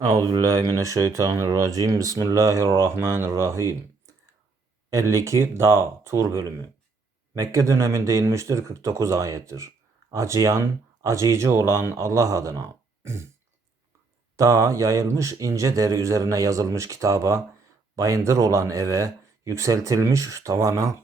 Euzubillahimineşşeytanirracim. Bismillahirrahmanirrahim. 52 Dağ Tur bölümü. Mekke döneminde inmiştir 49 ayettir. Acıyan, acıyıcı olan Allah adına. Dağ yayılmış ince deri üzerine yazılmış kitaba, bayındır olan eve, yükseltilmiş tavana,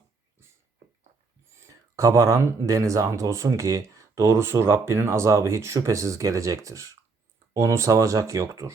kabaran denize andolsun ki doğrusu Rabbinin azabı hiç şüphesiz gelecektir. Onu savacak yoktur.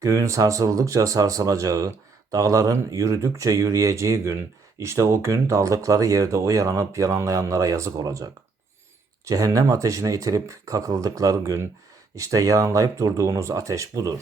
Göğün sarsıldıkça sarsılacağı, dağların yürüdükçe yürüyeceği gün, işte o gün daldıkları yerde oyalanıp yalanlayanlara yazık olacak. Cehennem ateşine itilip kakıldıkları gün, işte yalanlayıp durduğunuz ateş budur.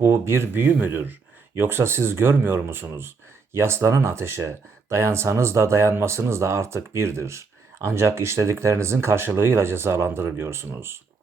Bu bir büyü müdür? Yoksa siz görmüyor musunuz? Yaslanın ateşe, dayansanız da dayanmasınız da artık birdir. Ancak işlediklerinizin karşılığıyla cezalandırılıyorsunuz.''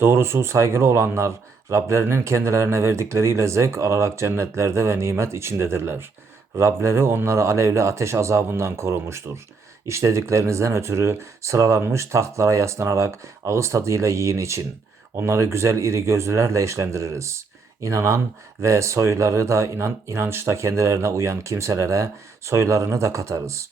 Doğrusu saygılı olanlar Rablerinin kendilerine verdikleriyle zevk alarak cennetlerde ve nimet içindedirler. Rableri onları alevli ateş azabından korumuştur. İşlediklerinizden ötürü sıralanmış tahtlara yaslanarak ağız tadıyla yiyin için. Onları güzel iri gözlülerle eşlendiririz. İnanan ve soyları da inan, inançta kendilerine uyan kimselere soylarını da katarız.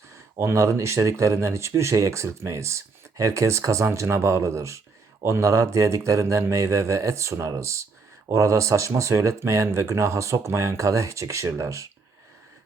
Onların işlediklerinden hiçbir şey eksiltmeyiz. Herkes kazancına bağlıdır.'' Onlara dilediklerinden meyve ve et sunarız. Orada saçma söyletmeyen ve günaha sokmayan kadeh çekişirler.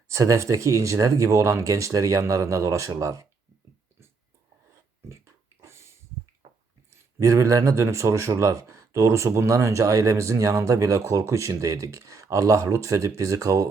Sedefteki inciler gibi olan gençleri yanlarında dolaşırlar. Birbirlerine dönüp soruşurlar. Doğrusu bundan önce ailemizin yanında bile korku içindeydik. Allah lütfedip bizi kav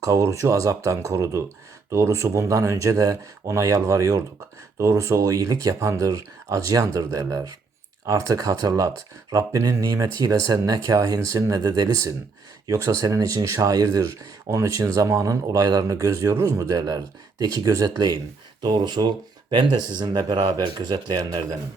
kavurucu azaptan korudu. Doğrusu bundan önce de ona yalvarıyorduk. Doğrusu o iyilik yapandır, acıyandır derler.'' Artık hatırlat. Rabbinin nimetiyle sen ne kahinsin ne de delisin. Yoksa senin için şairdir. Onun için zamanın olaylarını gözlüyoruz mu derler. De ki gözetleyin. Doğrusu ben de sizinle beraber gözetleyenlerdenim.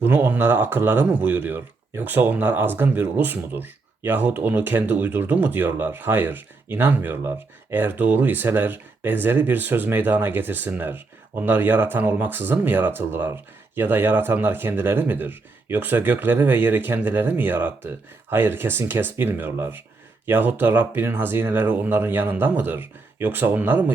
Bunu onlara akılları mı buyuruyor? Yoksa onlar azgın bir ulus mudur? Yahut onu kendi uydurdu mu diyorlar? Hayır, inanmıyorlar. Eğer doğru iseler benzeri bir söz meydana getirsinler. Onlar yaratan olmaksızın mı yaratıldılar? Ya da yaratanlar kendileri midir? Yoksa gökleri ve yeri kendileri mi yarattı? Hayır kesin kes bilmiyorlar. Yahut da Rabbinin hazineleri onların yanında mıdır? Yoksa onlar mı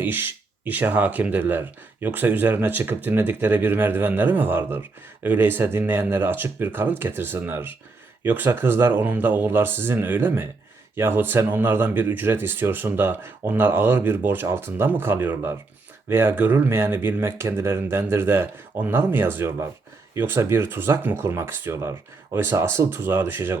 iş işe hakimdirler? Yoksa üzerine çıkıp dinledikleri bir merdivenleri mi vardır? Öyleyse dinleyenleri açık bir kanıt getirsinler. Yoksa kızlar onun da oğullar sizin öyle mi? Yahut sen onlardan bir ücret istiyorsun da onlar ağır bir borç altında mı kalıyorlar?'' Veya görülmeyeni bilmek kendilerindendir de onlar mı yazıyorlar? Yoksa bir tuzak mı kurmak istiyorlar? Oysa asıl tuzağa düşecek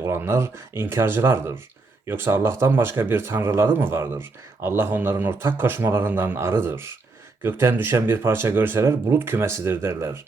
olanlar inkarcılardır. Yoksa Allah'tan başka bir tanrıları mı vardır? Allah onların ortak koşmalarından arıdır. Gökten düşen bir parça görseler bulut kümesidir derler.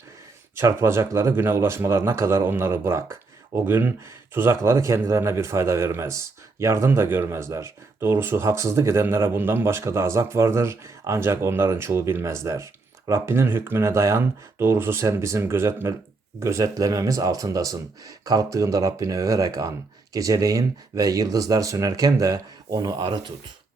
Çarpılacakları güne ulaşmalarına kadar onları bırak. O gün tuzakları kendilerine bir fayda vermez. Yardım da görmezler. Doğrusu haksızlık edenlere bundan başka da azap vardır ancak onların çoğu bilmezler. Rabbinin hükmüne dayan. Doğrusu sen bizim gözetme, gözetlememiz altındasın. Kalktığında Rabbini överek an. Geceleyin ve yıldızlar sönerken de onu arı tut.''